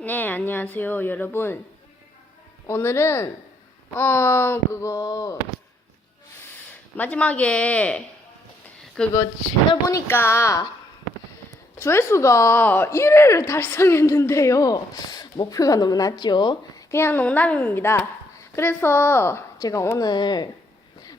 네, 안녕하세요, 여러분. 오늘은, 어, 그거, 마지막에, 그거 채널 보니까, 조회수가 1회를 달성했는데요. 목표가 너무 낮죠? 그냥 농담입니다. 그래서 제가 오늘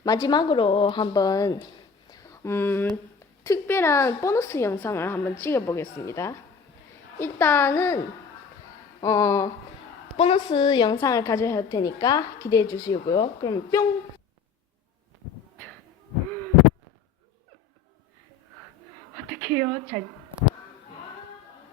마지막으로 한번, 음, 특별한 보너스 영상을 한번 찍어보겠습니다. 일단은, 어, 보너스 영상을 가져올 테니까 기대해 주시고요. 그럼 뿅! 어떡해요? 잘,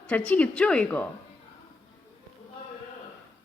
잘 치겠죠, 이거?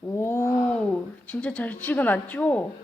오, 진짜 잘 찍어놨죠?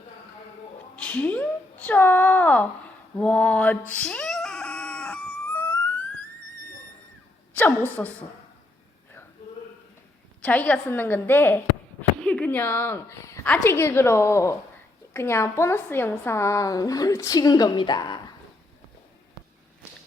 진짜! 와, 진짜 못 썼어. 자기가 쓰는 건데 그냥 아재개그로 그냥 보너스 영상으로 찍은 겁니다.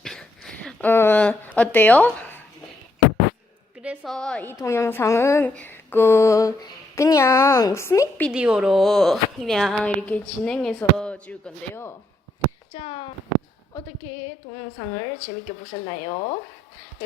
어 어때요? 그래서 이 동영상은 그 그냥 스낵 비디오로 그냥 이렇게 진행해서 줄 건데요. 자 어떻게 동영상을 재밌게 보셨나요?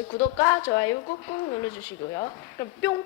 구독과 좋아요 꾹꾹 눌러주시고요. 그럼 뿅!